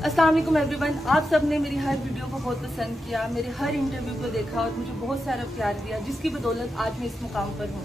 अस्सलाम वालेकुम एवरीवन आप सबने मेरी हर वीडियो को बहुत पसंद किया, मेरे हर इंटरव्यू को देखा और मुझे बहुत सारा प्यार दिया, जिसकी बदौलत आज मैं इस मुकाम पर हूँ।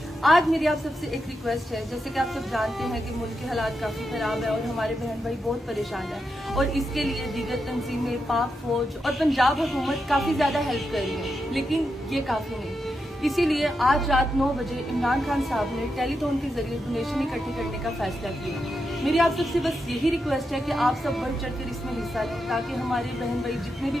आज मेरी आप सबसे एक रिक्वेस्ट है, जैसे कि आप सब जानते हैं कि मुल्क के हालात काफ़ी ख़राब है और हमारे बहन भाई बहुत परेशान है। और इसके लिए दीगर तंजीमें, पाक फौज और पंजाब हुकूमत काफ़ी ज़्यादा हेल्प कर रही है, लेकिन ये काफ़ी नहीं। इसीलिए आज रात नौ बजे इमरान खान साहब ने टेलीफोन के ज़रिए डोनेशन इकट्ठी करने का फैसला किया। मेरी आप सबसे बस यही रिक्वेस्ट है कि आप सब बढ़ चढ़ कर इसमें हिस्सा लें, ताकि हमारे बहन भाई जितने भी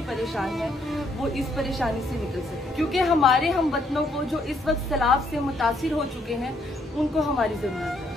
परेशान हैं, वो इस परेशानी से निकल सके। क्योंकि हमारे हम वतनों को जो इस वक्त सैलाब से मुतासर हो चुके हैं, उनको हमारी ज़रूरत है।